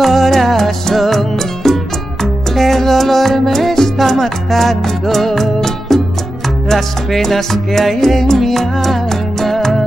corazón, el dolor me está matando, las penas que hay en mi alma,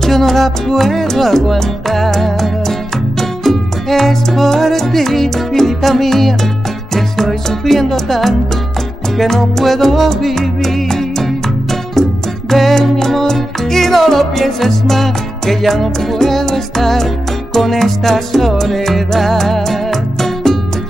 yo no la puedo aguantar. Es por ti, vida mía, que estoy sufriendo tanto que no puedo vivir. Ven mi amor y no lo pienses más, que ya no puedo estar con esta soledad.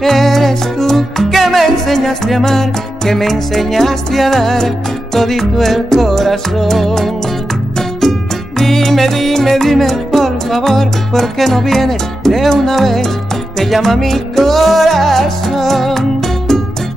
Eres tú que me enseñaste a amar, que me enseñaste a dar todito el corazón. Dime, dime, dime, por favor, ¿por qué no vienes de una vez? Te llama mi corazón.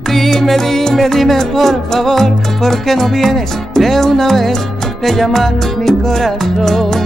Dime, dime, dime, por favor, ¿por qué no vienes de una vez? Te llama mi corazón.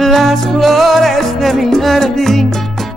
Las flores de mi jardín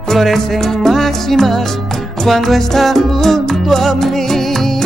florecen más y más cuando está junto a mí.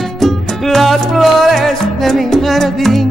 Las flores de mi jardín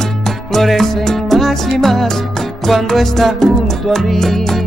florecen más y más cuando está junto a mí.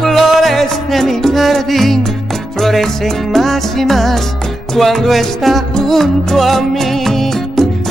Flores de mi jardín florecen más y más cuando está junto a mí.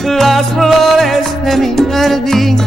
Las flores de mi jardín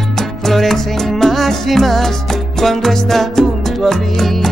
florecen más y más cuando está junto a mí.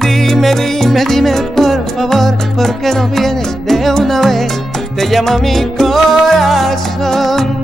Dime, dime, dime por favor, ¿por qué no vienes de una vez? Te llama mi corazón.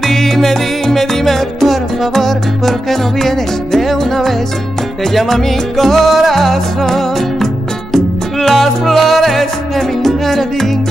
Dime, dime, dime por favor, ¿por qué no vienes de una vez? Te llama mi corazón. Las flores de mi jardín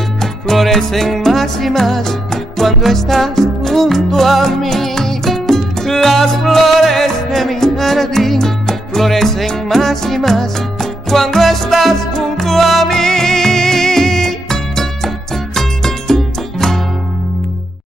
florecen más y más cuando estás junto a mí. Las flores de mi jardín florecen más y más